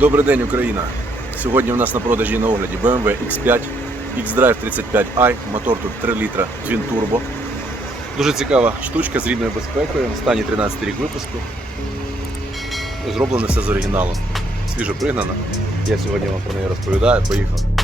Добрий день, Україна! Сьогодні у нас на продажі на огляді BMW X5, X-Drive 35i, мотор тут 3 літра Twin Turbo. Дуже цікава штучка з рідною безпекою, останній 13 рік випуску. Зроблено все з оригіналу. Свіжо пригнано. Я сьогодні вам про неї розповідаю. Поїхав.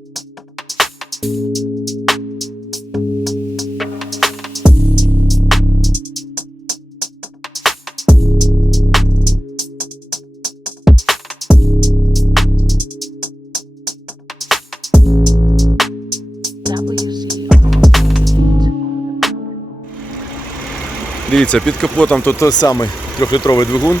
Дивіться, під капотом тут той самий трьохлітровий двигун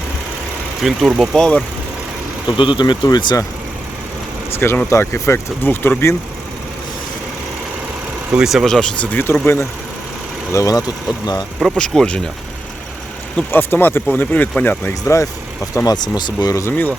Twin Turbo Power. Тобто тут імітується, скажімо так, ефект двох турбін. Колись я вважав, що це дві турбини, але вона тут одна. Про пошкодження. Ну, автомати повний привід, понятно, X-Drive, автомат, само собою розуміло.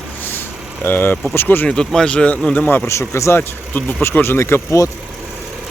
Е, по пошкодженню тут майже ну, немає про що казати. Тут був пошкоджений капот,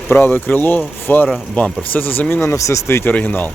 праве крило, фара, бампер. Все це замінено, все стоїть оригінал.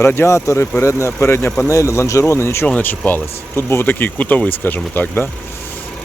Радіатори, передня, передня панель, лонжерони, нічого не чіпалось. Тут був такий кутовий, скажімо так, да?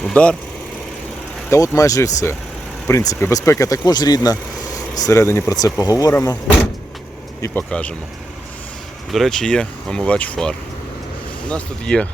удар. Та от майже і все. В принципі, безпека також рідна. Всередині про це поговоримо і покажемо. До речі, є омивач фар. У нас тут є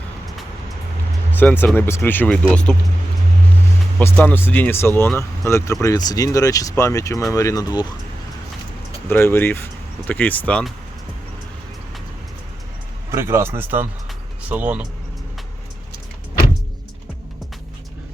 сенсорний безключовий доступ. По стану сидіння салона, електропривід сидінь, до речі, з пам'яттю меморі на двох драйверів. Такий стан. Прекрасний стан салону.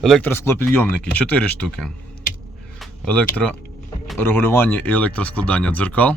Електросклопідйомники 4 штуки. Електрорегулювання і електроскладання дзеркал.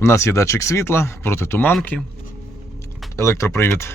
У нас є датчик світла, протитуманки, електропривід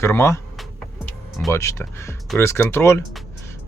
керма. Бачите, круїз-контроль,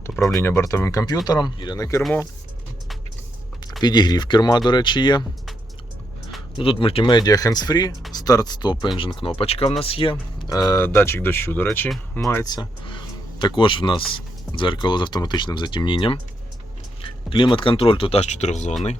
управління бортовим комп'ютером, на кермо. Підігрів керма, до речі, є. Ну, Тут мультимедіа hands-free, старт-стоп engine кнопочка в нас є. Е, датчик дощу, до речі, мається. Також в нас дзеркало з автоматичним затемнінням. Клімат-контроль тут аж 4 зони.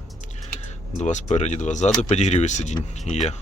Два спереді, два ззаду. Підігріви сидінь є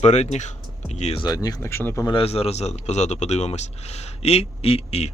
передніх, є і задніх, якщо не помиляюсь, зараз позаду подивимось. І, і, і.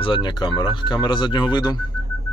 Задня камера. Камера заднього виду.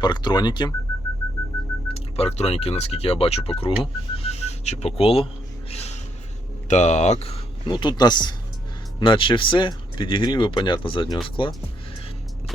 Парктроніки. Парктроніки, наскільки я бачу, по кругу чи по колу. Так. Ну тут у нас наче все. Підігріви, понятно, заднього скла.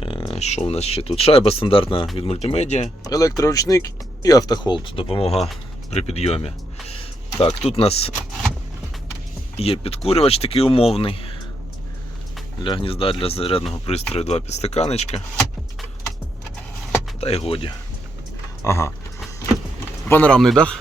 Е, Що у нас ще тут? Шайба стандартна від мультимедіа, електроручник і автохолд, допомога при підйомі. Так, тут у нас є підкурювач такий умовний. Для гнізда для зарядного пристрою два підстаканечка. Та й годі. Ага. Панорамний дах.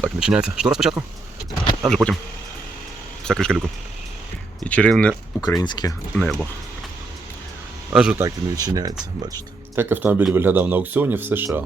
Так, починається. Штора спочатку, а вже потім вся кришка люку. І чарівне українське небо. Аж отак він відчиняється, бачите. Так автомобіль виглядав на аукціоні в США.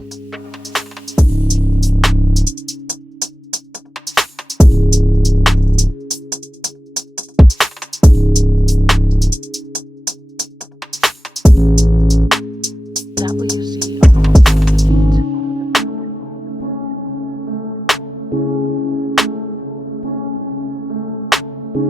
На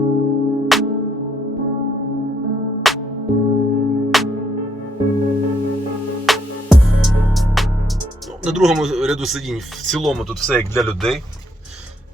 другому ряду сидінь в цілому тут все як для людей.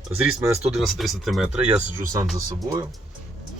Зріст мене 193 см, я сиджу сам за собою.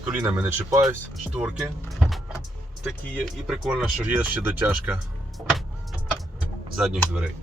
Колінами не чіпаюсь, шторки такі є. І прикольно, що є ще дотяжка задніх дверей.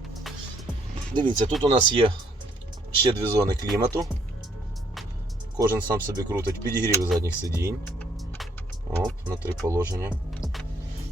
Дивіться, тут у нас є ще дві зони клімату. Кожен сам собі крутить підігрів задніх сидінь. Оп, на три положення.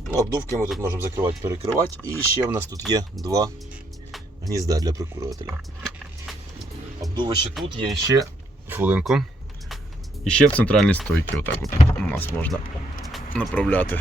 Ну, обдувки ми тут можемо закривати, перекривати. І ще в нас тут є два гнізда для прикурювателя. Обдувачі тут є ще хвилинку. І ще в центральній стойці, отак от у нас можна направляти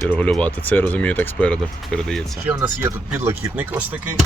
і регулювати. Це я розумію, так спереду передається. Ще в нас є тут підлокітник ось такий.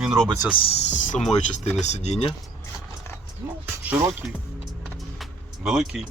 Він робиться з самої частини сидіння. Ну, широкий, великий.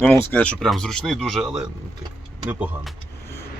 Не можу сказати, що прям зручний дуже, але ну, так, непогано.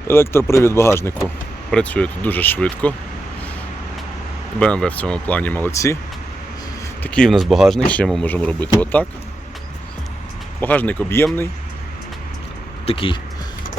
Електропривід багажнику працює тут дуже швидко. BMW в цьому плані молодці. Такий в нас багажник, ще ми можемо робити отак. Багажник об'ємний, такий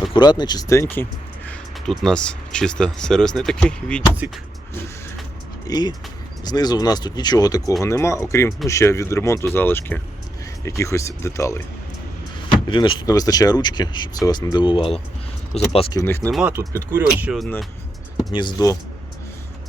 акуратний, чистенький. Тут у нас чисто сервісний такий відсік. І знизу в нас тут нічого такого нема, окрім ну, ще від ремонту залишки якихось деталей. Єдине, що тут не вистачає ручки, щоб це вас не дивувало. Запаски в них нема, тут підкурювач ще одне гніздо.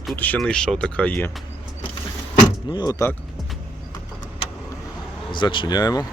Тут ще ниша отака є. Ну і отак. Зачиняємо.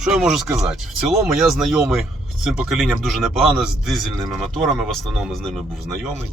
Що я можу сказати? В цілому я знайомий з цим поколінням дуже непогано, з дизельними моторами, в основному з ними був знайомий.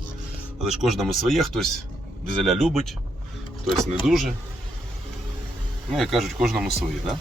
Але ж кожному своє, хтось дизеля любить, хтось не дуже. Ну, як кажуть, кожному так? Да?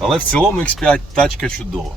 Але в цілому X5 тачка чудова.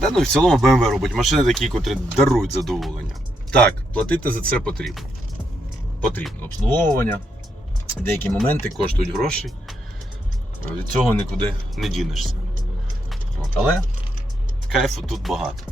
Та ну в цілому BMW робить машини такі, котрі дарують задоволення. Так, платити за це потрібно. Потрібно. Обслуговування. Деякі моменти коштують грошей. Від цього нікуди не дінешся. От, але кайфу тут багато.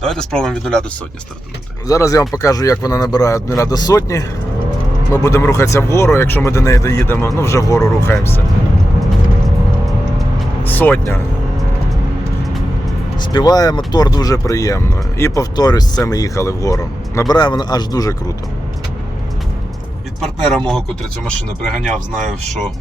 Давайте спробуємо від 0 до сотні стартанути. Зараз я вам покажу, як вона набирає від 0 до сотні. Ми будемо рухатися вгору, якщо ми до неї доїдемо. Ну, вже вгору рухаємося. Сотня. Співає мотор дуже приємно. І повторюсь, це ми їхали вгору. Набирає вона аж дуже круто. Від партнера мого, котрий цю машину приганяв, знаю, що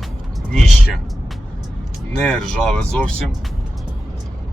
дніще не ржаве зовсім.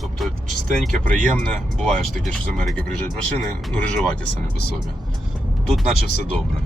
Тобто чистеньке, приємне. Буває ж таке, що з Америки приїжджають машини, ну рижуваті самі по собі. Тут наче все добре.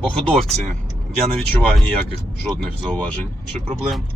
По ходовці я не відчуваю ніяких жодних зауважень чи проблем.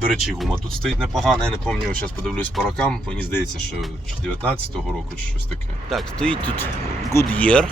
До речі, гума тут стоїть непогана, я не пам'ятаю, зараз подивлюсь по рокам. Мені здається, що чи 19-го року, чи щось таке. Так, стоїть тут Goodyear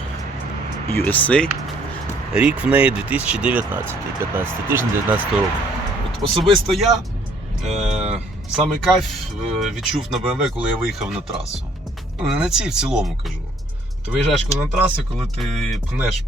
USA. Рік в неї 2019, 15 тиждень 19 року. От особисто я е, саме кайф е, відчув на BMW, коли я виїхав на трасу. Ну, не на цій в цілому кажу. Ти виїжджаєш коли на трасу, коли ти пнеш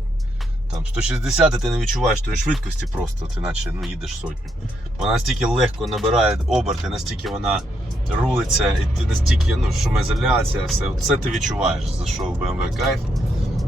там 160, ти не відчуваєш тої швидкості просто, ти наче ну, їдеш сотню. Вона настільки легко набирає оберти, настільки вона рулиться, і ти настільки ну, шумоізоляція, все. Це ти відчуваєш, за що в BMW кайф,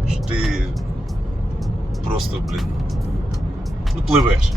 що ти просто, блін, ну, пливеш.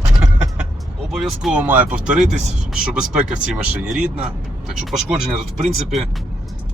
Обов'язково має повторитись, що безпека в цій машині рідна. Так що пошкодження тут, в принципі,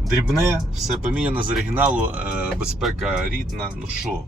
дрібне, все поміняно з оригіналу, е, безпека рідна. Ну що,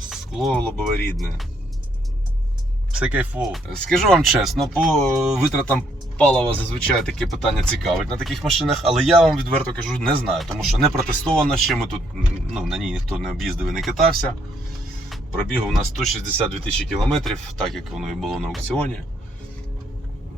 скло лобове рідне. Все кайфово. Скажу вам чесно, по витратам палива зазвичай таке питання цікавить на таких машинах, але я вам відверто кажу, не знаю, тому що не протестовано ще ми тут ну, на ній ніхто не об'їздив і не катався. Пробігу у нас 162 тисячі кілометрів, так як воно і було на аукціоні.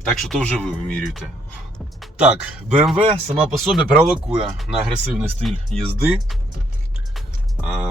Так що то вже ви вимірюєте. Так, BMW сама по собі провокує на агресивний стиль їзди.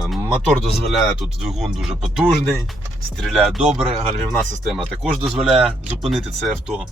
Мотор дозволяє тут двигун дуже потужний, стріляє добре, гальмівна система також дозволяє зупинити це авто.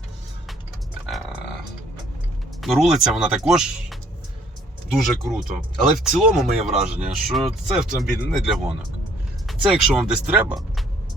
Е, Рулиться вона також дуже круто. Але в цілому моє враження, що це автомобіль не для гонок. Це якщо вам десь треба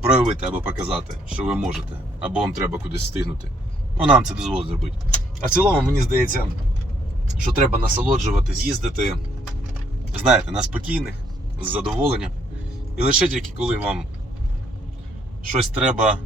проявити або показати, що ви можете, або вам треба кудись встигнути. Вона вам це дозволить зробити. А в цілому, мені здається, що треба насолоджуватись, їздити, знаєте, на спокійних, з задоволенням. І лише тільки коли вам щось треба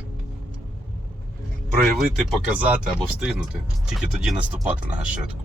проявити, показати або встигнути, тільки тоді наступати на гашетку.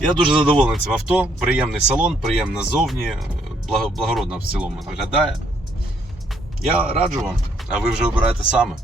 Я дуже задоволений цим авто, приємний салон, приємно благо- благородно в цілому виглядає. Я раджу вам, а ви вже обираєте саме.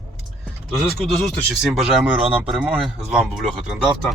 До зв'язку до зустрічі, всім бажаю миру, а нам перемоги. З вами був Льоха Трендавта.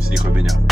Всіх обійняв.